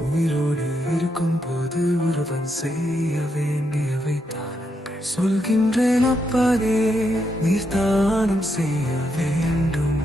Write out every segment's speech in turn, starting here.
உயிரோடு இருக்கும் போது ஒருவன் செய்ய வேண்டியவை தானங்கள். சொல்கின்றேன் அப்பாதே நீர் தானம் செய்ய வேண்டும்.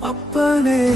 அப்பனே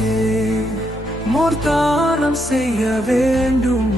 மோர்தானம் செய்ய வேண்டும்.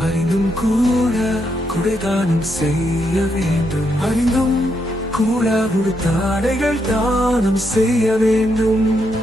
அறிந்தும் கூட குடைதானம் செய்ய வேண்டும். அறிந்தும் கூட உடுத்தாடைகள் தானம் செய்ய வேண்டும்.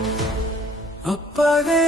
அப்பாவே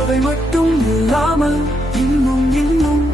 அவை மட்டும் இல்லாமல் இன்னும் இன்னும்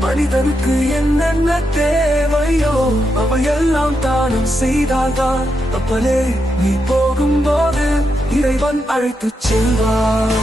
மனிதனுக்கு என்னென்ன தேவையோ அவையெல்லாம் தானம் செய்தால்தான் அப்பலே நீ போகும்போது இறைவன் அழைத்துச் செல்வார்.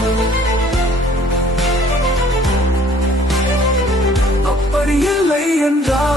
அப்படி இல்லை என்றால்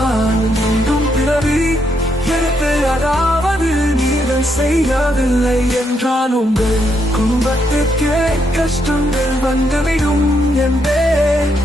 நீங்கள் செய்யவில்லை என்றால் உங்கள் குடும்பத்திற்கே கஷ்டங்கள் வந்துவிடும் என்றே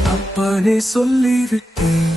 அப்பனே சொல்லிவிட்டேன்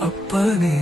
அப்பனே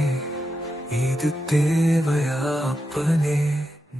இது தேவையா அப்பனே?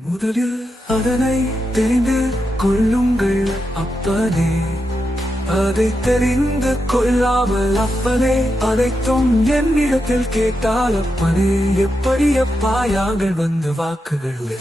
முதலில் அதனை தெரிந்து கொள்ளுங்கள் அப்பனே. அதை தெரிந்து கொள்ளாமல் அப்பனே அனைத்தும் என்னிடத்தில் கேட்டால் அப்பனே எப்படி அப்பா யாங்கள் வந்து வாக்குகள்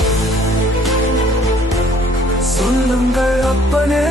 சொல்லுங்கள் அப்பனே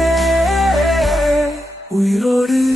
உயிரோடு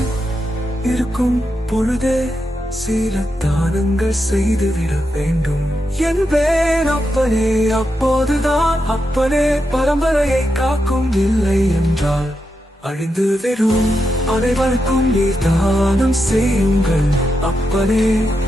இருக்கும் பொழுதே சில தானங்கள் செய்துவிட வேண்டும். என்பேன் அப்பனே அப்போதுதான் அப்பனே பரம்பரையை காக்கும் இல்லை என்றால் அழிந்து வெறும் அனைவருக்கும் நீர் தானம் செய்யுங்கள். அப்பனே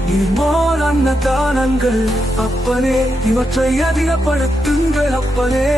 நீர் அன்ன தானங்கள் அப்பனே இவற்றை அதிகப்படுத்துங்கள் அப்பனே.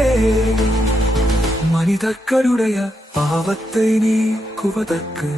மனிதர்களுடைய பாவத்தை நீக்குவதற்கு